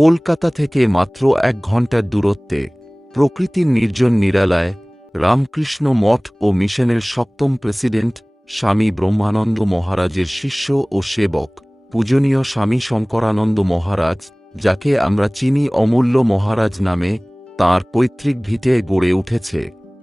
কলকাতা থেকে মাত্র এক ঘণ্টার দূরত্বে প্রকৃতির নির্জন নিরালায়, রামকৃষ্ণ মঠ ও মিশনের সপ্তম প্রেসিডেন্ট স্বামী ব্রহ্মানন্দ মহারাজের শিষ্য ও সেবক, পূজনীয় স্বামী শঙ্করানন্দ মহারাজ, যাকে আমরা চিনি অমূল্য মহারাজ নামে, তাঁর পৈতৃক ভিটে গড়ে উঠেছে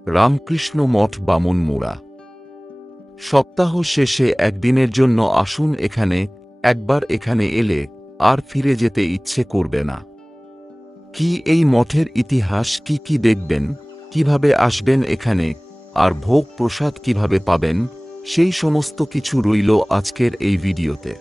রামকৃষ্ণ মঠ বামুনমুড়া সপ্তাহ শেষে একদিনের জন্য আসুন এখানে, একবার এখানে এলে আর ফিরে যেতে ইচ্ছে করবে না। কি এই মঠের ইতিহাস কি কি দেখবেন, কীভাবে আসবেন এখানে, আর ভোগ প্রসাদ কীভাবে পাবেন, সেই সমস্ত কিছু রইল আজকের এই ভিডিওতে।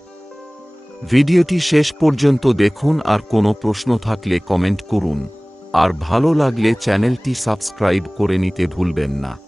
ভিডিওটি শেষ পর্যন্ত দেখুন আর কোনো প্রশ্ন থাকলে কমেন্ট করুন। আর ভালো লাগলে চ্যানেলটি সাবস্ক্রাইব করে নিতে ভুলবেন না।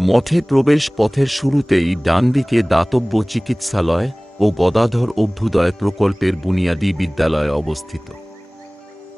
মঠে প্রবেশ পথের শুরুতেই ডানদিকে দাতব্য চিকিৎসালয় ও গদাধর অভ্যুদয় প্রকল্পের বুনিয়াদী বিদ্যালয় অবস্থিত।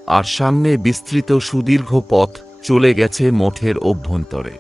আর সামনে বিস্তৃত সুদীর্ঘ পথ চলে গেছে মঠের অভ্যন্তরে।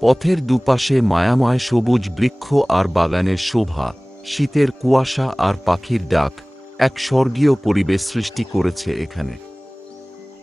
পথের দুপাশে মায়াময় সবুজ বৃক্ষ আর বাগানের শোভা, শীতের কুয়াশা আর পাখির ডাক এক স্বর্গীয় পরিবেশ সৃষ্টি করেছে এখানে।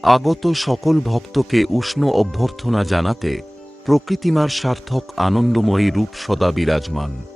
আগত সকল ভক্তকে উষ্ণ অভ্যর্থনা জানাতে প্রকৃতিমার সার্থক আনন্দময়ী রূপ সদা বিরাজমান।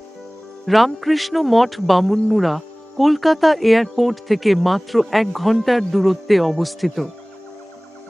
রামকৃষ্ণ মঠ বামুনমুড়া কলকাতা এয়ারপোর্ট থেকে মাত্র এক ঘণ্টার দূরত্বে অবস্থিত।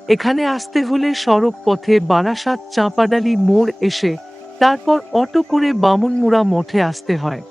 এখানে আসতে হলে সড়ক পথে বারাসাত চাঁপাডালি মোড় এসে তারপর অটো করে বামুনমুড়া মঠে আসতে হয়।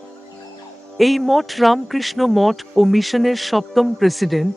এই মঠ রামকৃষ্ণ মঠ ও মিশনের সপ্তম প্রেসিডেন্ট,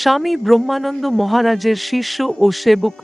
স্বামী ব্রহ্মানন্দ মহারাজের শিষ্য ও সেবক,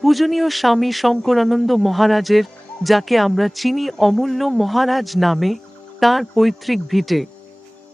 পূজনীয় স্বামী শঙ্করানন্দ মহারাজের, যাকে আমরা চিনি অমূল্য মহারাজ নামে তার পৈতৃক ভিটে।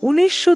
উনিশশো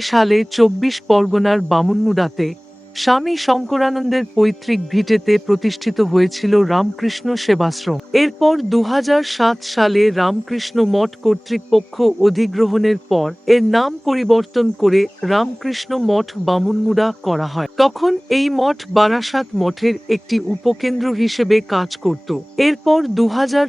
সালে চব্বিশ পরগনার বামুনমুড়াতে স্বামী শঙ্করানন্দের পৈতৃক ভিটেতে প্রতিষ্ঠিত হয়েছিল রামকৃষ্ণ সেবাশ্রম। এরপর দু হাজার সাত সালে রামকৃষ্ণ মঠ কর্তৃপক্ষ অধিগ্রহণের পর এর নাম পরিবর্তন করে রামকৃষ্ণ মঠ বামুনমুড়া করা হয়। তখন এই মঠ বারাসাত মঠের একটি উপকেন্দ্র হিসেবে কাজ করত। এরপর দু হাজার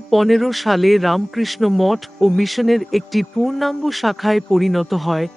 পনেরো সালে রামকৃষ্ণ মঠ ও মিশনের একটি পূর্ণাঙ্গ শাখায় পরিণত হয়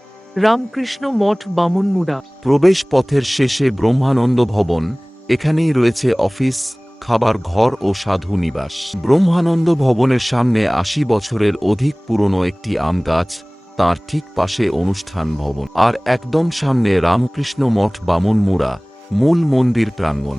রামকৃষ্ণ মঠ বামুনমুড়া। প্রবেশ পথের শেষে ব্রহ্মানন্দ ভবন, এখানেই রয়েছে অফিস, খাবার ঘর ও সাধু নিবাস। ব্রহ্মানন্দ ভবনের সামনে আশি বছরের অধিক পুরনো একটি আম গাছ, তার ঠিক পাশে অনুষ্ঠান ভবন। আর একদম সামনে রামকৃষ্ণ মঠ বামুনমুড়া, মূল মন্দির প্রাঙ্গণ।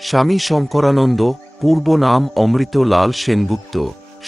স্বামী শঙ্করানন্দ, পূর্ব নাম অমৃতলাল সেনগুপ্ত,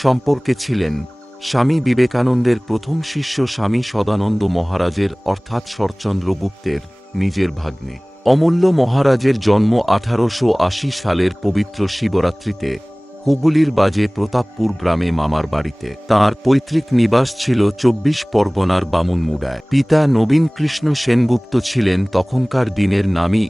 সম্পর্কে ছিলেন স্বামী বিবেকানন্দের প্রথম শিষ্য স্বামী সদানন্দ মহারাজের, অর্থাৎ শরৎচন্দ্র গুপ্তের, নিজের ভাগ্নে। অমূল্য মহারাজের জন্ম আঠারোশো আশি সালের পবিত্র শিবরাত্রিতে হুগুলির বাজে প্রতাপপুর গ্রামে মামার বাড়িতে। তার পৈতৃক নিবাস ছিল চব্বিশ পরগনার বামুনমুড়ায়। পিতা নবীন কৃষ্ণ সেনগুপ্ত ছিলেন তখনকার দিনের নামী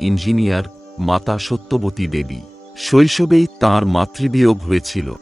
ইঞ্জিনিয়ার, মাতা সত্যবতী দেবী। শৈশবেই তাঁর মাতৃবিয়োগ হয়েছিল।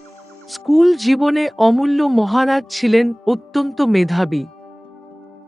স্কুল জীবনে অমূল্য মহারাজ ছিলেন অত্যন্ত মেধাবী।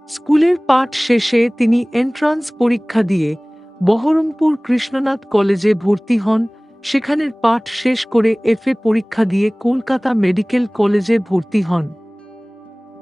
স্কুলের পাঠ শেষে তিনি এন্ট্রান্স পরীক্ষা দিয়ে বহরমপুর কৃষ্ণনাথ কলেজে ভর্তি হন, সেখানের পাঠ শেষ করে এফএ পরীক্ষা দিয়ে কলকাতা মেডিকেল কলেজে ভর্তি হন।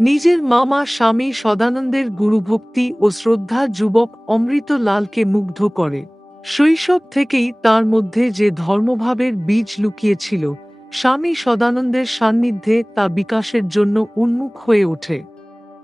নিজের মামা স্বামী সদানন্দের গুরুভক্তি ও শ্রদ্ধা যুবক অমৃত লালকে মুগ্ধ করে। শৈশব থেকেই তার মধ্যে যে ধর্মভাবের বীজ লুকিয়েছিল স্বামী সদানন্দের সান্নিধ্যে তা বিকাশের জন্য উন্মুখ হয়ে ওঠে।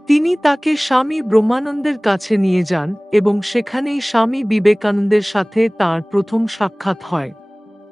তিনি তাকে স্বামী ব্রহ্মানন্দের কাছে নিয়ে যান এবং সেখানেই স্বামী বিবেকানন্দের সাথে তার প্রথম সাক্ষাৎ হয়।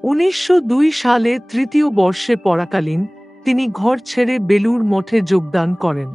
উনিশশো দুই সালে তৃতীয় বর্ষে পড়াকালীন তিনি ঘর ছেড়ে বেলুর মঠে যোগদান করেন।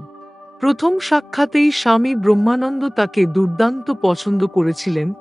প্রথম সাক্ষাতেই স্বামী ব্রহ্মানন্দ তাকে দুর্দান্ত পছন্দ করেছিলেন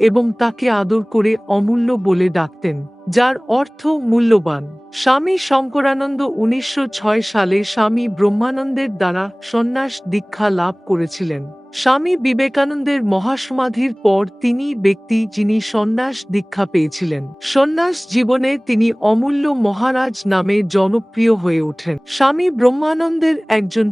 এবং তাকে আদর করে অমূল্য বলে ডাকতেন, যার অর্থ মূল্যবান। স্বামী শঙ্করানন্দ উনিশশো ছয় সালে স্বামী ব্রহ্মানন্দের দ্বারা সন্ন্যাস দীক্ষা লাভ করেছিলেন। স্বামী বিবেকানন্দের মহাসমাধির পর তিনি ব্যক্তি যিনি সন্ন্যাস দীক্ষা পেয়েছিলেন। সন্ন্যাস জীবনে তিনি অমূল্য মহারাজ নামে জনপ্রিয় হয়ে ওঠেন। স্বামী ব্রহ্মানন্দের একজন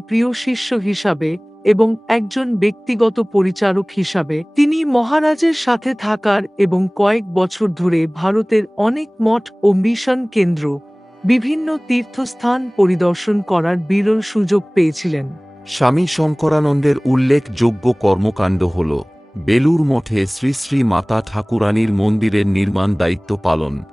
প্রিয় শিষ্য হিসাবে এবং একজন ব্যক্তিগত পরিচারক হিসাবে, তিনি মহারাজের সাথে থাকার এবং কয়েক বছর ধরে ভারতের অনেক মঠ ও মিশন কেন্দ্র, বিভিন্ন তীর্থস্থান পরিদর্শন করার বিরল সুযোগ পেয়েছিলেন। স্বামী শঙ্করানন্দের উল্লেখযোগ্য কর্মকাণ্ড হল বেলুর মঠে শ্রী শ্রী মাতা ঠাকুরানীর মন্দিরের নির্মাণ দায়িত্ব পালন,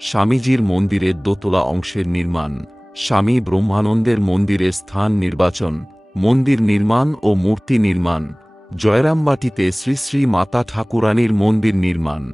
স্বামীজির মন্দিরের দোতলা অংশের নির্মাণ, স্বামী ব্রহ্মানন্দের মন্দিরের স্থান নির্বাচন মন্দির নির্মাণ ও মূর্তি নির্মাণ, জয়রামবাটিতে শ্রী শ্রী মাতা ঠাকুরানীর মন্দির নির্মাণ।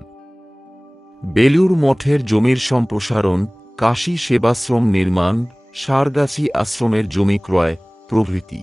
বেলুর মঠের জমির সম্প্রসারণ, কাশী সেবাশ্রম নির্মাণ, সারগাছি আশ্রমের জমি ক্রয়, প্রভৃতি।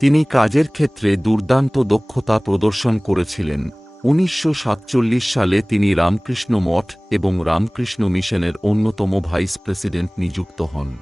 তিনি কাজের ক্ষেত্রে দুর্দান্ত দক্ষতা প্রদর্শন করেছিলেন। উনিশশো সাতচল্লিশ সালে তিনি রামকৃষ্ণ মঠ এবং রামকৃষ্ণ মিশনের অন্যতম ভাইস প্রেসিডেন্ট নিযুক্ত হন।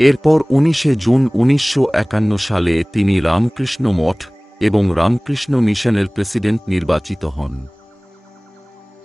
এরপর উনিশে জুন উনিশশো একান্ন সালে তিনি রামকৃষ্ণ মঠ এবং রামকৃষ্ণ মিশনের প্রেসিডেন্ট নির্বাচিত হন।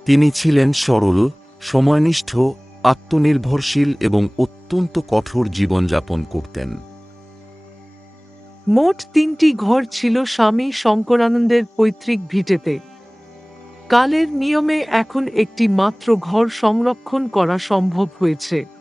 তিনি ছিলেন সরল, সময়নিষ্ঠ, আত্মনির্ভরশীল এবং অত্যন্ত কঠোর জীবনযাপন করতেন। মোট তিনটি ঘর ছিল স্বামী শঙ্করানন্দের পৈতৃক ভিটেতে। কালের নিয়মে এখন একটি মাত্র ঘর সংরক্ষণ করা সম্ভব হয়েছে।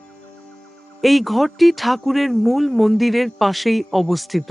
এই ঘরটি ঠাকুরের মূল মন্দিরের পাশেই অবস্থিত।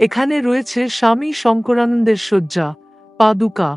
এখানে রয়েছে স্বামী শঙ্করানন্দের শয্যা, পাদুকা,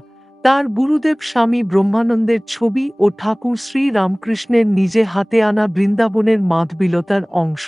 তার গুরুদেব স্বামী ব্রহ্মানন্দের ছবি ও ঠাকুর শ্রী রামকৃষ্ণের নিজে হাতে আনা বৃন্দাবনের মাধবিলতার অংশ।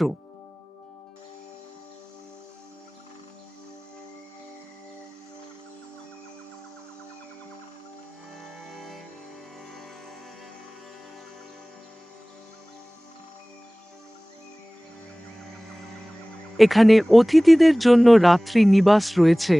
এখানে অতিথিদের জন্য রাত্রি নিবাস রয়েছে।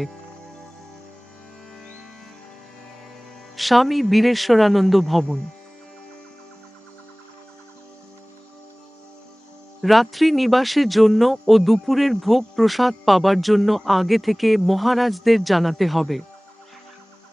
স্বামী বীরেশ্বরানন্দ ভবন। রাত্রি নিবাসের জন্য ও দুপুরের ভোগ প্রসাদ পাবার জন্য আগে থেকে মহারাজদের জানাতে হবে।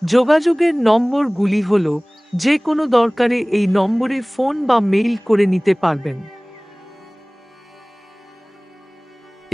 যোগাযোগের নম্বরগুলি হল, যে কোনো দরকারে এই নম্বরে ফোন বা মেইল করে নিতে পারবেন।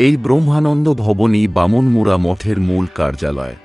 এই ব্রহ্মানন্দ ভবনই বামনমুড়া মঠের মূল কার্যালয়।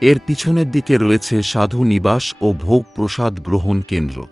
এর পিছনের দিকে রয়েছে সাধু নিবাস ও ভোগ প্রসাদ গ্রহণ কেন্দ্র।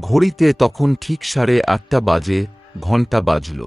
ঘড়িতে তখন ঠিক সাড়ে আটটা বাজে, ঘণ্টা বাজল।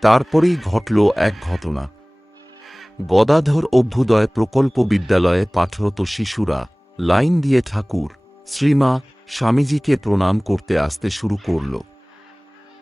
তারপরেই ঘটল এক ঘটনা। গদাধর অভ্যুদয় প্রকল্প বিদ্যালয়ে পাঠরত শিশুরা লাইন দিয়ে ঠাকুর, শ্রীমা স্বামীজিকে প্রণাম করতে আসতে শুরু করল।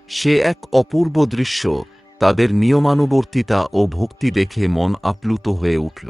সে এক অপূর্ব দৃশ্য, তাদের নিয়মানুবর্তিতা ও ভক্তি দেখে মন আপ্লুত হয়ে উঠল।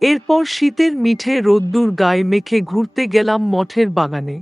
এরপর শীতের মিঠে রোদ্দুর গায়ে মেখে ঘুরতে গেলাম মঠের বাগানে।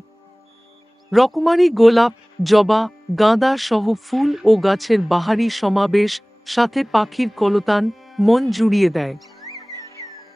রকমারি গোলাপ, জবা, গাঁদা সহ ফুল ও গাছের বাহারি সমাবেশ, সাথে পাখির কলতান, মন জুড়িয়ে দেয়।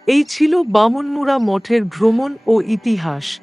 এই ছিল বামনমুড়া মঠের ভ্রমণ ও ইতিহাস।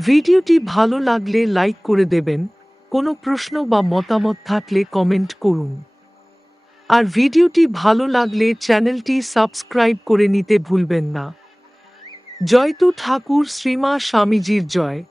ভিডিওটি ভালো লাগলে লাইক করে দেবেন, কোনো প্রশ্ন বা মতামত থাকলে কমেন্ট করুন। আর ভিডিওটি ভালো লাগলে চ্যানেলটি সাবস্ক্রাইব করে নিতে ভুলবেন না। জয়তু ঠাকুর, শ্রীমা স্বামীজির জয়।